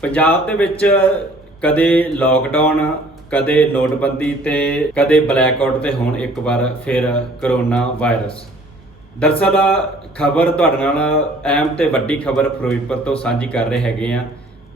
ਪੰਜਾਬ ਦੇ ਵਿੱਚ ਕਦੇ ਲੋਕਡਾਊਨ ਕਦੇ ਨੋਟਬੰਦੀ ਤੇ ਕਦੇ ਬਲੈਕਆਊਟ ਤੇ ਹੁਣ ਇੱਕ ਵਾਰ ਫਿਰ ਕਰੋਨਾ ਵਾਇਰਸ ਦਰਸਲ ਖਬਰ ਤੁਹਾਡੇ ਨਾਲ ਅਹਿਮ ਤੇ ਵੱਡੀ ਖਬਰ ਫਿਰੋਜ਼ਪੁਰ ਤੋਂ ਸਾਂਝੀ ਕਰ ਰਹੇ ਹੈਗੇ ਆ।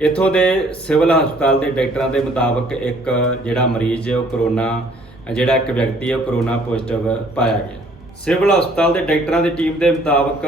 ਇੱਥੋਂ ਦੇ ਸਿਵਲ ਹਸਪਤਾਲ ਦੇ ਡਾਕਟਰਾਂ ਦੇ ਮੁਤਾਬਕ ਇੱਕ ਜਿਹੜਾ ਮਰੀਜ਼ ਹੈ ਉਹ ਕਰੋਨਾ, ਜਿਹੜਾ ਇੱਕ ਵਿਅਕਤੀ ਹੈ ਉਹ ਕਰੋਨਾ ਪੋਜ਼ਿਟਿਵ ਪਾਇਆ ਗਿਆ। ਸਿਵਲ ਹਸਪਤਾਲ ਦੇ ਡਾਕਟਰਾਂ ਦੀ ਟੀਮ ਦੇ ਮੁਤਾਬਕ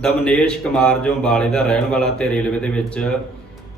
ਦਮਨੇਸ਼ ਕੁਮਾਰ ਜੋ ਅੰਬਾਲੇ ਦਾ ਰਹਿਣ ਵਾਲਾ ਤੇ ਰੇਲਵੇ ਦੇ ਵਿੱਚ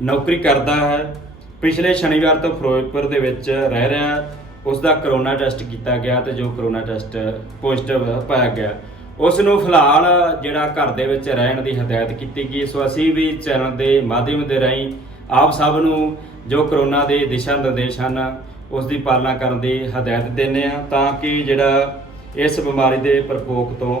ਨੌਕਰੀ ਕਰਦਾ ਹੈ। ਪਿਛਲੇ ਸ਼ਨੀਵਾਰ ਤੋਂ ਫਿਰੋਜ਼ਪੁਰ ਦੇ ਵਿੱਚ ਰਹਿ ਰਿਹਾ ਹੈ। ਉਸ ਦਾ ਕਰੋਨਾ ਟੈਸਟ ਕੀਤਾ ਗਿਆ ਤੇ ਜੋ ਕਰੋਨਾ ਟੈਸਟ ਪੋਜ਼ਿਟਿਵ ਪਾਇਆ ਗਿਆ। ਉਸ ਨੂੰ ਫਿਲਹਾਲ ਜਿਹੜਾ ਘਰ ਦੇ ਵਿੱਚ ਰਹਿਣ ਦੀ ਹਦਾਇਤ ਕੀਤੀ ਗਈ। ਸੋ ਅਸੀਂ ਵੀ ਚੈਨਲ ਦੇ ਮਾਧਿਅਮ ਦੇ ਰਾਹੀਂ ਆਪ ਸਭ ਨੂੰ ਜੋ ਕਰੋਨਾ ਦੇ ਦਿਸ਼ਾ ਨਿਰਦੇਸ਼ ਹਨ ਉਸ ਦੀ ਪਾਲਣਾ ਕਰਨ ਦੀ ਹਦਾਇਤ ਦਿੰਦੇ ਆ ਤਾਂ ਕਿ ਜਿਹੜਾ ਇਸ ਬਿਮਾਰੀ ਦੇ ਪ੍ਰਕੋਪ ਤੋਂ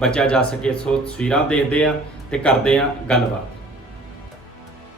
ਬਚਿਆ ਜਾ ਸਕੇ। ਸੋ ਤਸਵੀਰਾਂ ਦੇਖਦੇ ਆ ਤੇ ਕਰਦੇ ਆ ਗੱਲਬਾਤ।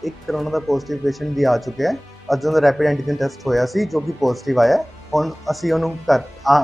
ਇੱਕ ਕਰੋਨਾ ਦਾ ਪੋਜ਼ਿਟਿਵ ਪੇਸ਼ੈਂਟ ਵੀ ਆ ਚੁੱਕਿਆ ਹੈ। ਅੱਜ ਉਹਦਾ ਰੈਪਿਡ ਐਂਟੀਜਨ ਟੈਸਟ ਹੋਇਆ ਸੀ ਜੋ ਕਿ ਪੋਜ਼ਿਟਿਵ ਆਇਆ। ਹੁਣ ਅਸੀਂ ਉਹਨੂੰ ਘਰ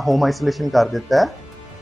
ਹੋਮ ਆਈਸੋਲੇਸ਼ਨ ਕਰ ਦਿੱਤਾ ਹੈ।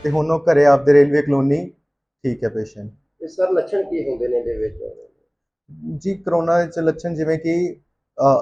ਤੇ ਹੁਣ ਉਹ ਘਰੇ ਆਪਦੇ ਰੇਲਵੇ ਕਲੋਨੀ ਠੀਕ ਹੈ ਪੇਸ਼ੈਂਟ ਇਹ ਸਰ ਲੱਛਣ ਕੀ ਹੁੰਦੇ ਨੇ ਇਹਦੇ ਵਿੱਚ? ਜੀ ਕਰੋਨਾ ਦੇ ਚ ਲੱਛਣ ਜਿਵੇਂ ਕਿ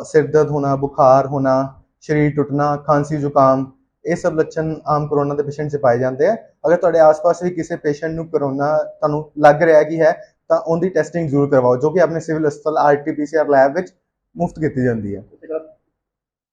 ਸਿਰ ਦਰਦ ਹੋਣਾ ਬੁਖਾਰ ਹੋਣਾ ਸਰੀਰ ਟੁੱਟਣਾ ਖਾਂਸੀ ਜ਼ੁਕਾਮ ਇਹ ਸਭ ਲੱਛਣ ਆਮ ਕਰੋਨਾ ਦੇ ਪੇਸ਼ੈਂਟ 'ਚ ਪਾਏ ਜਾਂਦੇ ਆ। ਅਗਰ ਤੁਹਾਡੇ ਆਸ-ਪਾਸ ਵੀ ਕਿਸੇ ਪੇਸ਼ੈਂਟ ਨੂੰ ਕਰੋਨਾ ਤੁਹਾਨੂੰ ਲੱਗ ਰਿਹਾ ਕਿ ਹੈ ਤਾਂ ਉਹਦੀ ਟੈਸਟਿੰਗ ਜ਼ਰੂਰ ਕਰਵਾਓ ਜੋ ਕਿ ਆਪਣੇ ਸਿਵਲ ਹਸਪਤਾਲ ਆਰਟੀ-ਪੀਸੀਆਰ ਲੈਬ ਵਿੱਚ ਮੁਫਤ ਕੀਤੀ ਜਾਂਦੀ ਹੈ।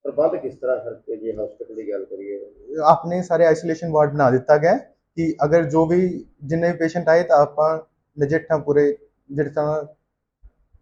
ਪ੍ਰਬੰਧ ਕਿਸ ਤਰ੍ਹਾਂ ਕਰਕੇ ਜੇ ਹਸਪੀਟਲ ਦੀ ਗੱਲ ਕਰੀਏ? ਆਪਣੇ ਸਾਰੇ ਆਈਸੋਲੇਸ਼ਨ ਵਾਰਡ ਬਣਾ ਦਿੱਤਾ ਗਿਆ ਕਿ ਅਗਰ ਜੋ ਵੀ ਜਿੰਨੇ ਵੀ ਪੇਸ਼ੈਂਟ ਆਏ ਤਾਂ ਆਪਾਂ ਨਜਿੱਠਾਂ ਪੂਰੇ ਜਿਹੜੇ ਤਰ੍ਹਾਂ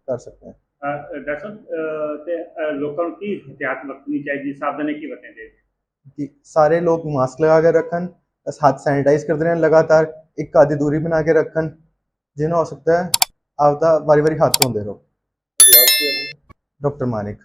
ਕਰ ਸਕਦੇ ਹਾਂ। ਡਾਕਟਰ ਸਾਹਿਬ ਤੇ ਲੋਕਾਂ ਨੂੰ ਕੀ ਇhtiyat ਵਰਤਣੀ ਚਾਹੀਦੀ? ਸਾਵਧਾਨੀ ਕੀ ਵਰਤਣੀ ਚਾਹੀਦੀ? ਕਿ ਸਾਰੇ ਲੋਕ ਮਾਸਕ ਲਗਾ ਕੇ ਰੱਖਣ ਹੱਥ ਸੈਨੀਟਾਈਜ਼ ਕਰਦੇ ਰਹਿਣ ਲਗਾਤਾਰ ਇੱਕ ਆਦੀ ਦੂਰੀ ਬਣਾ ਕੇ ਰੱਖਣ ਜਿੰਨਾ ਹੋ ਸਕਦਾ ਹੈ ਆਪਦਾ ਵਾਰੀ ਵਾਰੀ ਹੱਥ ਧੋਂਦੇ ਰਹੋ। ਨਾਮ ਕੀ ਡਾਕਟਰ ਮਾਨਿਕ।